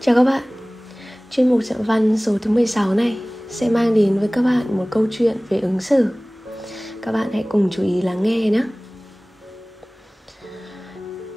Chào các bạn. Chuyên mục Trạng Văn số thứ 16 này sẽ mang đến với các bạn một câu chuyện về ứng xử. Các bạn hãy cùng chú ý lắng nghe nhé.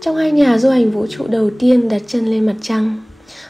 Trong hai nhà du hành vũ trụ đầu tiên đặt chân lên mặt trăng,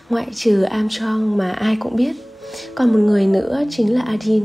Ngoại trừ Armstrong mà ai cũng biết còn một người nữa chính là Adin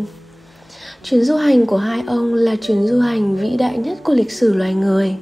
Chuyến du hành của hai ông là chuyến du hành vĩ đại nhất của lịch sử loài người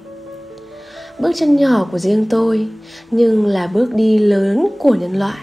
Bước chân nhỏ của riêng tôi Nhưng là bước đi lớn của nhân loại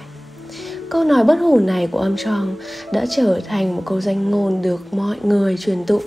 Câu nói bất hủ này của Armstrong đã trở thành một câu danh ngôn được mọi người truyền tụng.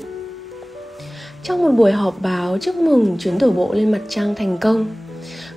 Trong một buổi họp báo chúc mừng chuyến đổ bộ lên mặt trăng thành công,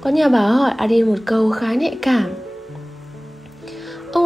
có nhà báo hỏi Adin một câu khá nhạy cảm.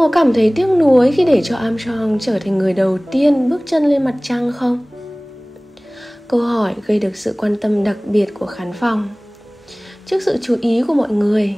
Có cảm thấy tiếc nuối khi để cho Armstrong trở thành người đầu tiên bước chân lên mặt trăng không? Câu hỏi gây được sự quan tâm đặc biệt của khán phòng. Trước sự chú ý của mọi người,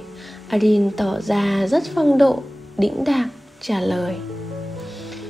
Adin tỏ ra rất phong độ đĩnh đạc trả lời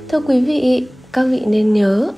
thưa quý vị các vị nên nhớ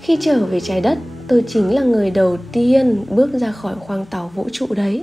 khi trở về trái đất tôi chính là người đầu tiên bước ra khỏi khoang tàu vũ trụ đấy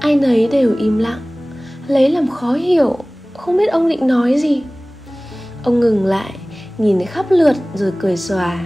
ai nấy đều im lặng lấy làm khó hiểu không biết ông định nói gì. Ông ngừng lại, nhìn khắp lượt rồi cười xòa.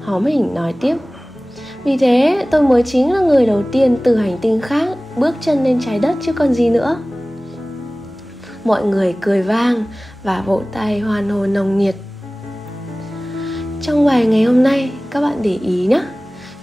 Hóm hình nói tiếp. Vì thế, tôi mới chính là người đầu tiên từ hành tinh khác bước chân lên trái đất chứ còn gì nữa. Mọi người cười vang và vỗ tay hoan hô nồng nhiệt. Trong bài ngày hôm nay, các bạn để ý nhé.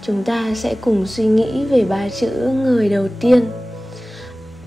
Chúng ta sẽ cùng suy nghĩ về ba chữ người đầu tiên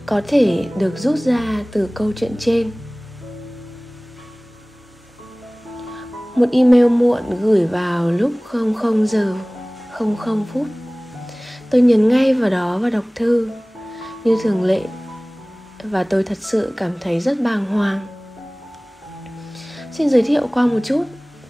có thể được rút ra từ câu chuyện trên. Một email muộn gửi vào lúc 00 giờ 00 phút. Tôi nhấn ngay vào đó và đọc thư. Như thường lệ, và tôi thật sự cảm thấy rất bàng hoàng. Xin giới thiệu qua một chút,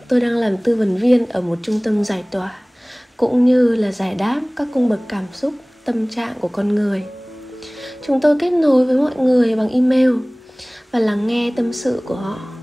tôi đang làm tư vấn viên ở một trung tâm giải tỏa, cũng như là giải đáp các cung bậc cảm xúc, tâm trạng của con người. Chúng tôi kết nối với mọi người bằng email và lắng nghe tâm sự của họ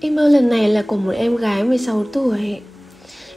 email lần này là của một em gái 16 tuổi.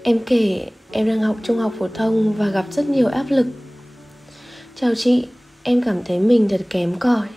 Em kể, em đang học trung học phổ thông và gặp rất nhiều áp lực. Chào chị, em cảm thấy mình thật kém cỏi.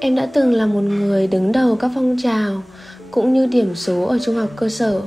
Em đã từng là một người đứng đầu các phong trào, cũng như điểm số ở trung học cơ sở.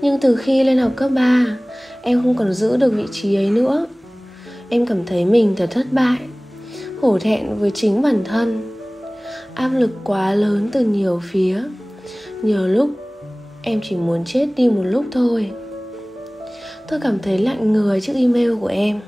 Nhưng từ khi lên học cấp 3 em không còn giữ được vị trí ấy nữa. Em cảm thấy mình thật thất bại, hổ thẹn với chính bản thân. Áp lực quá lớn từ nhiều phía nhiều lúc em chỉ muốn chết đi một lúc thôi tôi cảm thấy lạnh người trước email của em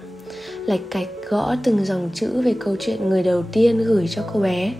lạch cạch gõ từng dòng chữ về câu chuyện người đầu tiên gửi cho cô bé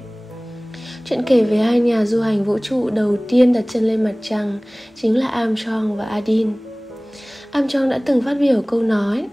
Chuyện kể về hai nhà du hành vũ trụ đầu tiên đặt chân lên mặt trăng chính là Armstrong và Adin. Armstrong đã từng phát biểu câu nói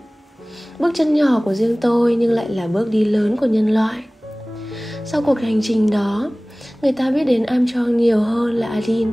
Bước chân nhỏ của riêng tôi nhưng lại là bước đi lớn của nhân loại. Sau cuộc hành trình đó, người ta biết đến Armstrong nhiều hơn là Adin.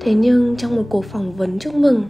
Thế nhưng trong một cuộc phỏng vấn chúc mừng,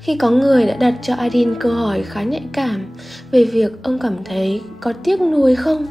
khi có người đã đặt cho Adin câu hỏi khá nhạy cảm về việc ông cảm thấy có tiếc nuối không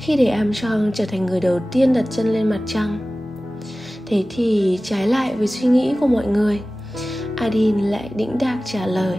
khi để Armstrong trở thành người đầu tiên đặt chân lên mặt trăng. Thế thì trái lại với suy nghĩ của mọi người, Adin lại đĩnh đạc trả lời.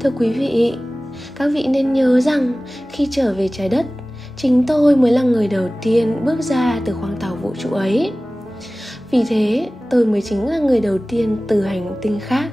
Thưa quý vị, các vị nên nhớ rằng khi trở về trái đất, chính tôi mới là người đầu tiên bước ra từ khoang tàu vũ trụ ấy. Vì thế, tôi mới chính là người đầu tiên từ hành tinh khác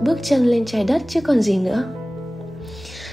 bước chân lên trái đất chứ còn gì nữa.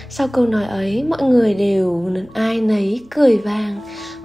Sau câu nói ấy mọi người đều ai nấy cười vàng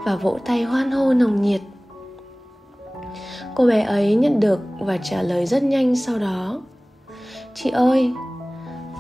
và vỗ tay hoan hô nồng nhiệt. Cô bé ấy nhận được và trả lời rất nhanh sau đó. Chị ơi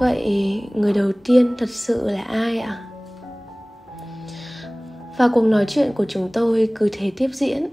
vậy người đầu tiên thật sự là ai ạ? Và cuộc nói chuyện của chúng tôi cứ thế tiếp diễn,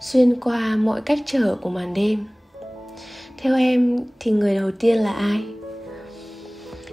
xuyên qua mọi cách trở của màn đêm. Theo em thì người đầu tiên là ai?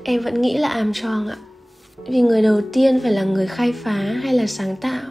Em vẫn nghĩ là armstrong ạ. Vì người đầu tiên phải là người khai phá hay là sáng tạo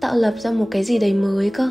tạo lập ra một cái gì đấy mới cơ?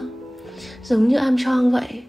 Giống như armstrong vậy,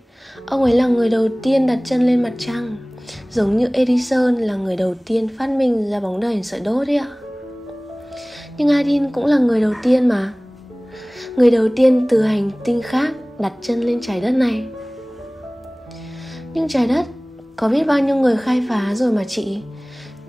ông ấy là người đầu tiên đặt chân lên mặt trăng, giống như edison là người đầu tiên phát minh ra bóng đèn sợi đốt ấy ạ nhưng adin cũng là người đầu tiên mà. Người đầu tiên từ hành tinh khác đặt chân lên trái đất này. Nhưng trái đất có biết bao nhiêu người khai phá rồi mà chị?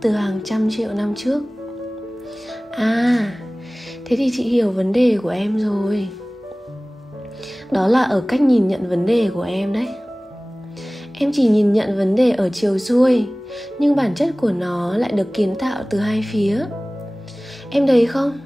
Từ hàng trăm triệu năm trước. À Thế thì chị hiểu vấn đề của em rồi. Đó là ở cách nhìn nhận vấn đề của em đấy. Em chỉ nhìn nhận vấn đề ở chiều xuôi, Nhưng bản chất của nó lại được kiến tạo từ hai phía. Em đầy không?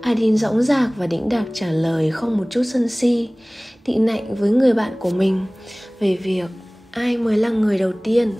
Adin dõng dạc và đĩnh đạc trả lời không một chút sân si, Tị nạnh với người bạn của mình Về việc ai mới là người đầu tiên.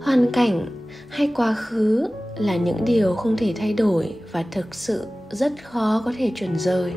Hoàn cảnh hay quá khứ là những điều không thể thay đổi và thực sự rất khó có thể chuyển rời.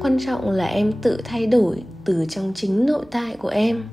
Quan trọng là em tự thay đổi từ trong chính nội tại của em,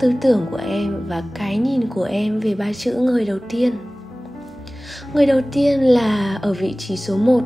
tư tưởng của em và cái nhìn của em về ba chữ người đầu tiên người đầu tiên là ở vị trí số 1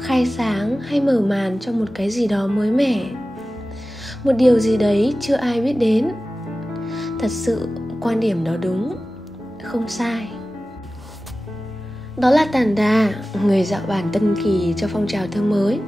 khai sáng hay mở màn cho một cái gì đó mới mẻ. Một điều gì đấy chưa ai biết đến. Thật sự quan điểm đó đúng không sai. Đó là Tàn Đà, người dạo bản tân kỳ cho phong trào thơ mới.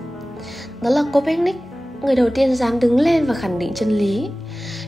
Đó là Copernic, người đầu tiên dám đứng lên và khẳng định chân lý.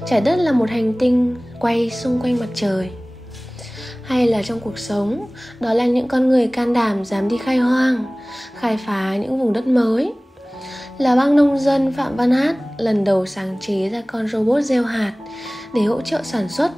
Trái đất là một hành tinh quay xung quanh mặt trời hay là trong cuộc sống đó là những con người can đảm dám đi khai hoang khai phá những vùng đất mới là bác nông dân phạm văn hát lần đầu sáng chế ra con robot gieo hạt để hỗ trợ sản xuất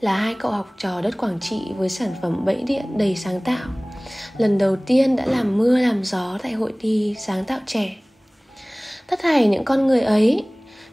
là hai cậu học trò đất Quảng Trị với sản phẩm bẫy điện đầy sáng tạo. Lần đầu tiên đã làm mưa làm gió tại hội thi sáng tạo trẻ. Tất thảy những con người ấy,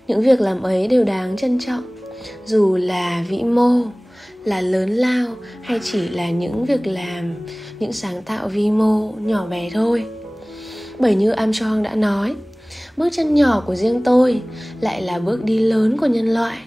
những việc làm ấy đều đáng trân trọng, dù là vĩ mô, là lớn lao hay chỉ là những việc làm, những sáng tạo vi mô nhỏ bé thôi. Bởi như Armstrong đã nói, bước chân nhỏ của riêng tôi lại là bước đi lớn của nhân loại.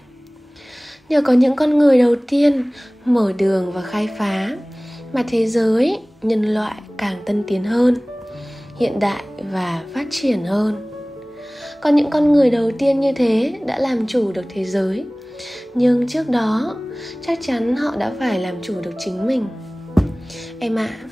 Nhờ có những con người đầu tiên mở đường và khai phá mà thế giới nhân loại càng tân tiến hơn hiện đại và phát triển hơn. Còn những con người đầu tiên như thế đã làm chủ được thế giới nhưng trước đó chắc chắn họ đã phải làm chủ được chính mình. Em ạ à,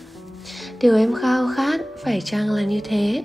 điều em khao khát phải chăng là như thế?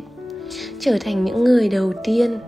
Trở thành những người đầu tiên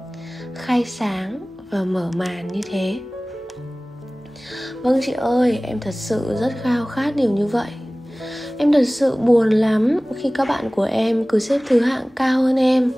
khai sáng và mở màn như thế. Vâng chị ơi, em thật sự rất khao khát điều như vậy. Em thật sự buồn lắm khi các bạn của em cứ xếp thứ hạng cao hơn em.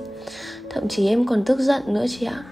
Thậm chí em còn tức giận nữa chị ạ.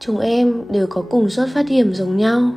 Chúng em đều có cùng xuất phát điểm giống nhau.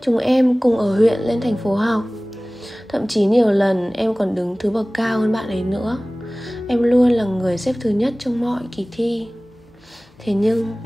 Chúng em cùng ở huyện lên thành phố học. Thậm chí nhiều lần em còn đứng thứ bậc cao hơn bạn ấy nữa. Em luôn là người xếp thứ nhất trong mọi kỳ thi. Thế nhưng,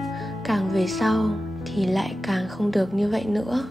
càng về sau thì lại càng không được như vậy nữa.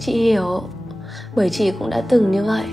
Chị hiểu, bởi chị cũng đã từng như vậy.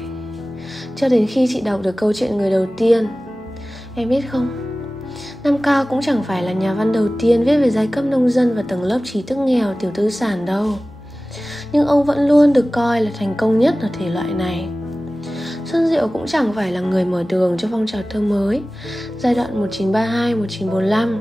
Cho đến khi chị đọc được câu chuyện người đầu tiên, em biết không? Nam Cao cũng chẳng phải là nhà văn đầu tiên viết về giai cấp nông dân và tầng lớp trí thức nghèo, tiểu tư sản đâu. Nhưng ông vẫn luôn được coi là thành công nhất ở thể loại này. Xuân Diệu cũng chẳng phải là người mở đường cho phong trào thơ mới, Giai đoạn 1932-1945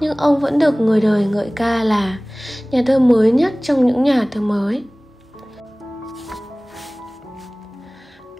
Nhưng ông vẫn được người đời ngợi ca là nhà thơ mới nhất trong những nhà thơ mới.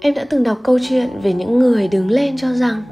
Em đã từng đọc câu chuyện về những người đứng lên cho rằng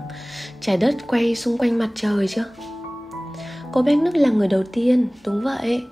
trái đất quay xung quanh mặt trời chưa? Copernicus là người đầu tiên, đúng vậy.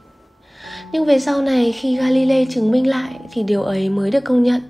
Nhưng về sau này khi Galilei chứng minh lại thì điều ấy mới được công nhận.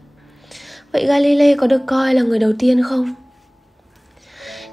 Vậy Galilei có được coi là người đầu tiên không?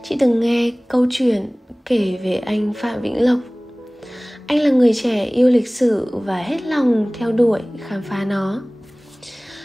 Chị từng nghe câu chuyện kể về anh Phạm Vĩnh Lộc. Anh là người trẻ yêu lịch sử và hết lòng theo đuổi khám phá nó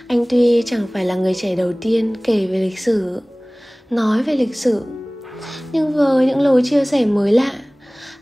anh tuy chẳng phải là người trẻ đầu tiên kể về lịch sử nói về lịch sử nhưng với những lối chia sẻ mới lạ,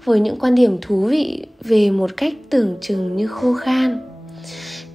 với những quan điểm thú vị về một cách tưởng chừng như khô khan,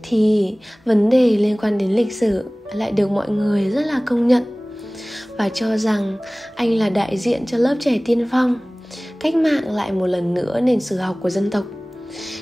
thì vấn đề liên quan đến lịch sử lại được mọi người rất là công nhận và cho rằng anh là đại diện cho lớp trẻ tiên phong, cách mạng lại một lần nữa nền sử học của dân tộc,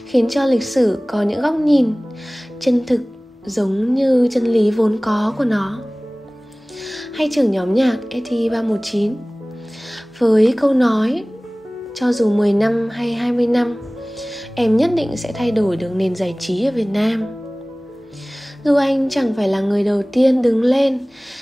khiến cho lịch sử có những góc nhìn chân thực giống như chân lý vốn có của nó. Hay trưởng nhóm nhạc ET319 với câu nói, cho dù 10 năm hay 20 năm, em nhất định sẽ thay đổi được nền giải trí ở Việt Nam. Dù anh chẳng phải là người đầu tiên đứng lên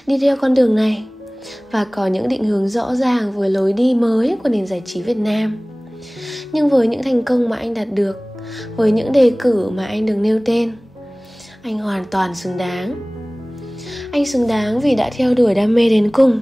đi theo con đường này và có những định hướng rõ ràng với lối đi mới của nền giải trí Việt Nam, nhưng với những thành công mà anh đạt được, với những đề cử mà anh được nêu tên, anh hoàn toàn xứng đáng. Anh xứng đáng vì đã theo đuổi đam mê đến cùng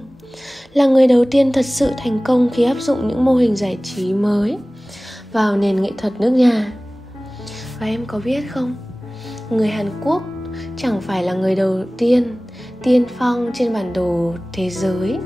là người đầu tiên thật sự thành công khi áp dụng những mô hình giải trí mới vào nền nghệ thuật nước nhà. Và em có biết không? Người hàn quốc chẳng phải là người đầu tiên tiên phong trên bản đồ thế giới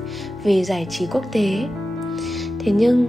về giải trí quốc tế. Thế nhưng,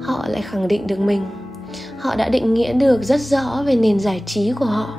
họ lại khẳng định được mình. Họ đã định nghĩa được rất rõ về nền giải trí của họ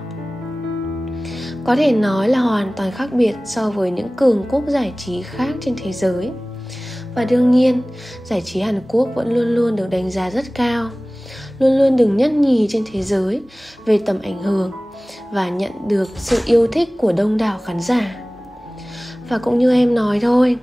có thể nói là hoàn toàn khác biệt so với những cường quốc giải trí khác trên thế giới. Và đương nhiên, giải trí hàn quốc vẫn luôn luôn được đánh giá rất cao, luôn luôn đứng nhất nhì trên thế giới về tầm ảnh hưởng và nhận được sự yêu thích của đông đảo khán giả. Và cũng như em nói thôi,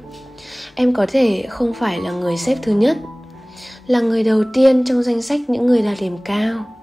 em có thể không phải là người xếp thứ nhất, là người đầu tiên trong danh sách những người đạt điểm cao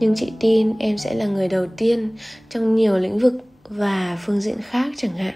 nhưng chị tin em sẽ là người đầu tiên trong nhiều lĩnh vực và phương diện khác chẳng hạn.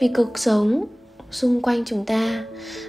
Vì cuộc sống xung quanh chúng ta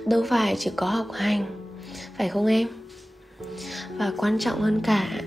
đâu phải chỉ có học hành, phải không em? Và quan trọng hơn cả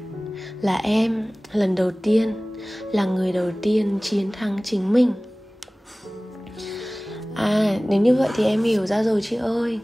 là em lần đầu tiên là người đầu tiên chiến thắng chính mình. À nếu như vậy thì em hiểu ra rồi chị ơi.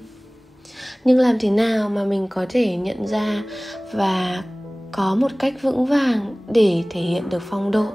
Nhưng làm thế nào mà mình có thể nhận ra và có một cách vững vàng để thể hiện được phong độ.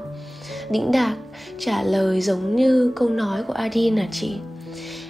Đĩnh đạc trả lời giống như câu nói của adin à chị,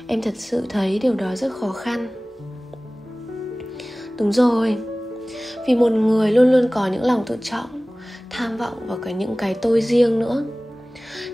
em thật sự thấy điều đó rất khó khăn. Đúng rồi, vì một người luôn luôn có những lòng tự trọng, tham vọng và cả những cái tôi riêng nữa.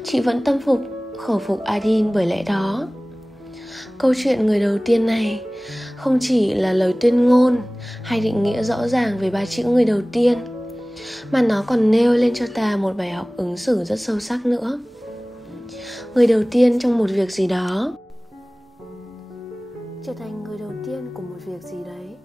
Chị vẫn tâm phục, khẩu phục adin bởi lẽ đó. Câu chuyện người đầu tiên này không chỉ là lời tuyên ngôn hay định nghĩa rõ ràng về ba chữ người đầu tiên. Mà nó còn nêu lên cho ta một bài học ứng xử rất sâu sắc nữa. Người đầu tiên trong một việc gì đó. Trở thành người đầu tiên của một việc gì đấy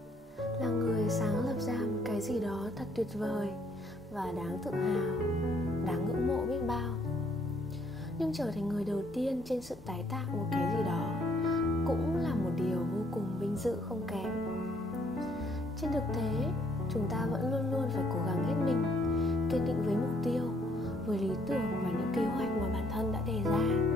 là người sáng lập ra một cái gì đó thật tuyệt vời và đáng tự hào, đáng ngưỡng mộ biết bao. Nhưng trở thành người đầu tiên trên sự tái tạo một cái gì đó cũng là một điều vô cùng vinh dự không kém trên thực tế, chúng ta vẫn luôn luôn phải cố gắng hết mình, kiên định với mục tiêu, với lý tưởng và những kế hoạch mà bản thân đã đề ra.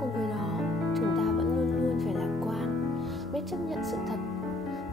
Cùng với đó, chúng ta vẫn luôn luôn phải lạc quan, biết chấp nhận sự thật,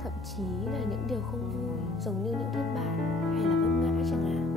thậm chí là những điều không vui, giống như những thất bại hay là vấp ngã chẳng hạn.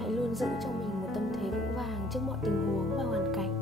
Hãy luôn giữ cho mình một tâm thế vững vàng trước mọi tình huống và hoàn cảnh.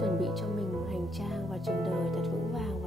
Chuẩn bị cho mình một hành trang và trường đời thật vững vàng và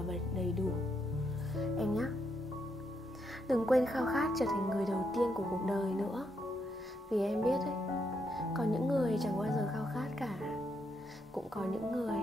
đừng quên khao khát trở thành người đầu tiên của cuộc đời nữa. Vì em biết đấy có những người chẳng bao giờ khao khát cả. Cũng có những người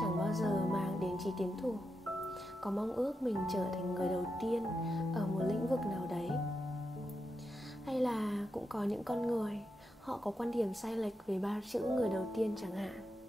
chẳng bao giờ mang đến chỉ tiến thủ. Có mong ước mình trở thành người đầu tiên ở một lĩnh vực nào đấy. Hay là cũng có những con người, họ có quan điểm sai lệch về ba chữ người đầu tiên chẳng hạn.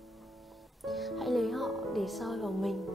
Hãy lấy họ để soi vào mình,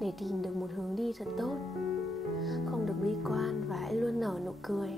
để tìm được một hướng đi thật tốt không được bi quan và hãy luôn nở nụ cười.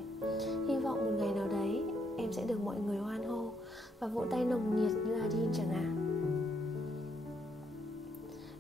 Hy vọng một ngày nào đấy, em sẽ được mọi người hoan hô và vỗ tay nồng nhiệt như Adin chẳng hạn.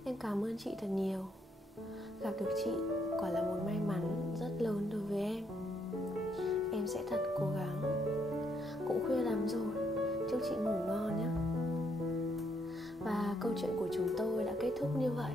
Em cảm ơn chị thật nhiều. Gặp được chị quả là một may mắn rất lớn đối với em. Em sẽ thật cố gắng. Cũng khuya lắm rồi, chúc chị ngủ ngon nhé. Và câu chuyện của chúng tôi đã kết thúc như vậy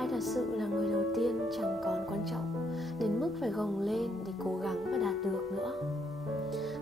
ai thật sự là người đầu tiên chẳng còn quan trọng, đến mức phải gồng lên để cố gắng và đạt được nữa.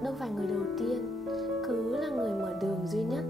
Đâu phải người đầu tiên, cứ là người mở đường duy nhất,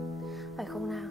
phải không nào?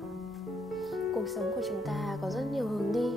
Cuộc sống của chúng ta có rất nhiều hướng đi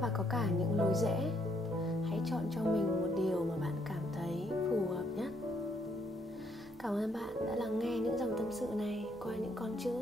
và có cả những lối rẽ. Hãy chọn cho mình một điều mà bạn cảm thấy phù hợp nhất. Cảm ơn bạn đã lắng nghe những dòng tâm sự này qua những con chữ.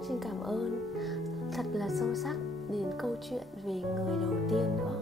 Xin cảm ơn. Thật là sâu sắc đến câu chuyện về người đầu tiên nữa.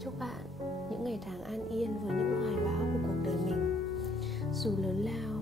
Chúc bạn những ngày tháng an yên với những hoài bão của cuộc đời mình. Dù lớn lao